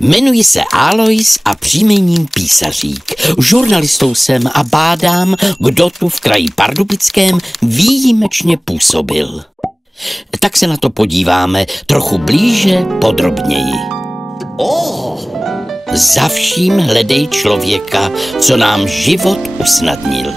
Jmenuji se Alois a příjmením písařík. Žurnalistou jsem a bádám, kdo tu v kraji Pardubickém výjimečně působil. Tak se na to podíváme trochu blíže, podrobněji. Oh! Za vším hledej člověka, co nám život usnadnil.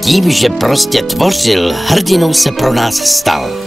Tím, že prostě tvořil, hrdinou se pro nás stal.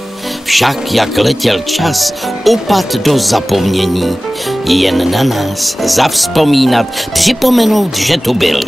Však jak letěl čas, upad do zapomnění. Jen na nás zavzpomínat, připomenout, že tu byl.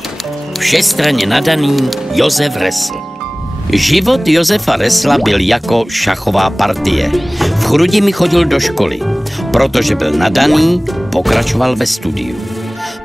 Všestranně nadaný Josef Resl. Život Josefa Resla byl jako šachová partie. V Chrudimi chodil do školy. Protože byl nadaný, pokračoval ve studiu.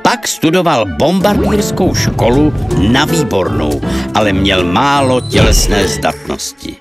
Pak studoval bombardírskou školu na výbornou, ale měl málo tělesné zdatnosti.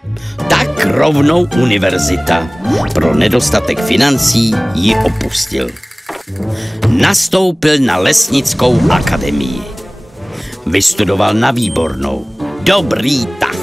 Tak rovnou univerzita. Pro nedostatek financí ji opustil. Nastoupil na lesnickou akademii. Vystudoval na výbornou. Dobrý tah.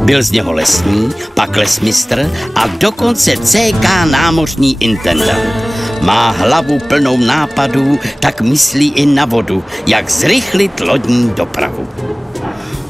Byl z něho lesní, pak lesmistr a dokonce CK námořní intendant. Má hlavu plnou nápadů, tak myslí i na vodu, jak zrychlit lodní dopravu.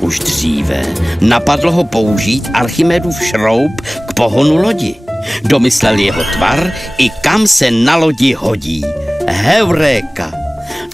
Už dříve napadlo ho použít Archimedův šroub k pohonu lodi. Domyslel jeho tvar i kam se na lodi hodí. Heuréka!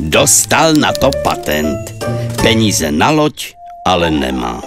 Dostal na to patent. Peníze na loď ale nemá.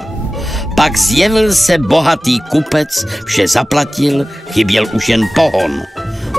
Pak zjevil se bohatý kupec, vše zaplatil, chyběl už jen pohon.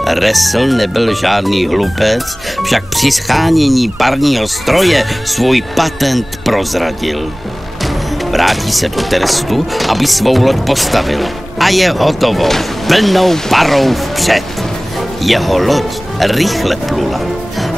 Resl nebyl žádný hlupec, však při schánění parního stroje svůj patent prozradil. Vrátí se do Terstu, aby svou loď postavil. A je hotovo, plnou parou vpřed. Jeho loď rychle plula,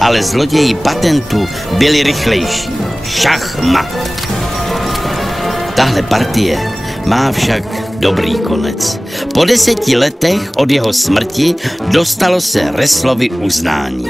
ale zloději patentu byli rychlejší. Šachmat. Tahle partie má však dobrý konec. Po deseti letech od jeho smrti dostalo se Reslovi uznání.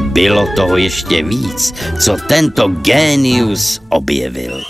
Bylo toho ještě víc, co tento génius objevil.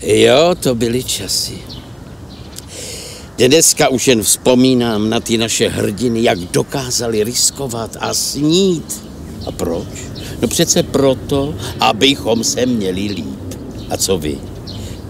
Jo, to byly časy. Dneska už jen vzpomínám na ty naše hrdiny, jak dokázali riskovat a snít. A proč? No přece proto, abychom se měli líp. A co vy?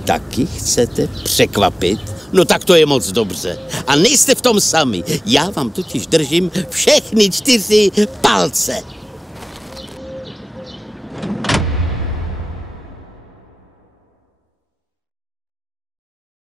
taky chcete překvapit? No tak to je moc dobře. A nejste v tom sami. Já vám totiž držím všechny čtyři palce.